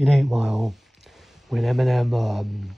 in 8 Mile, when Eminem um,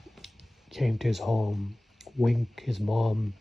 came to his home, Wink, his mom,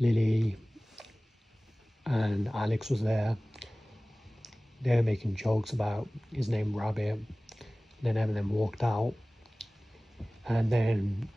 Lily, and Alex was there. They were making jokes about his name Rabbit. Then Eminem walked out, and then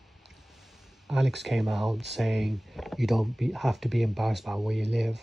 Alex came out saying, "You don't be, have to be embarrassed about where you live."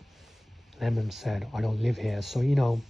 And Eminem said, "I don't live here." So you know,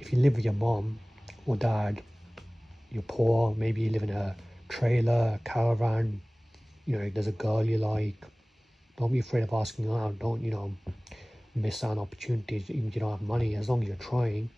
if you live with your mom or dad, you're poor. Maybe you live in a trailer, caravan. You know, there's a girl you like. Don't be afraid of asking out. Don't you know? miss out on opportunities even if you don't have money as long as you're trying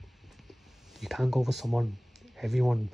you can't go for someone everyone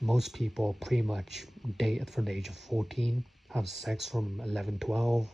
most people pretty much date from the age of 14 have sex from 11 12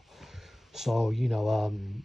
so you know um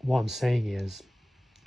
what i'm saying is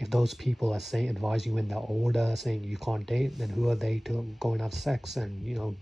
if those people are saying advising when they're older saying you can't date then who are they to go and have sex and you know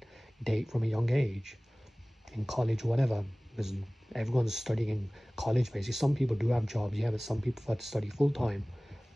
date from a young age? In college whatever. Because everyone's studying in college basically. Some people do have jobs yeah but some people have to study full time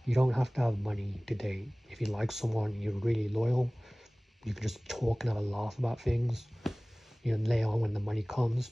you don't have to have money to date. If you like someone you're really loyal. You can just talk and have a laugh about things you know later on when the money comes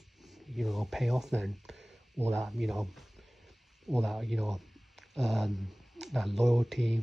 you know pay off then. All that you know all that you know um, that loyalty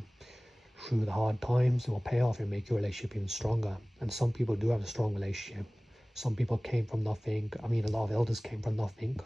through the hard times will pay off and make your relationship even stronger and some people do have a strong relationship some people came from nothing. I mean, a lot of elders came from nothing.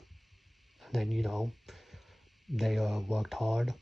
And then, you know, they uh, worked hard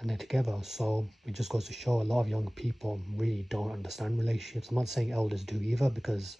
and they're together. So it just goes to show a lot of young people really don't understand relationships. I'm not saying elders do either because,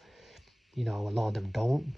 you know, a lot of them don't.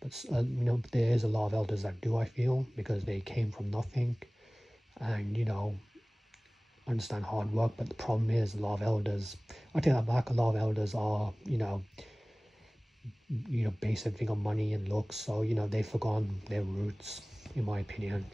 But, uh, you know, there is a lot of elders that do, I feel, because they came from nothing and, you know, understand hard work. But the problem is a lot of elders, I take that back, a lot of elders are, you know, you know, base everything on money and looks. So, you know, they've forgotten their roots, in my opinion.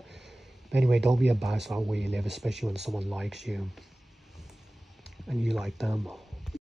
But anyway, don't be embarrassed about where you live, especially when someone likes you and you like them.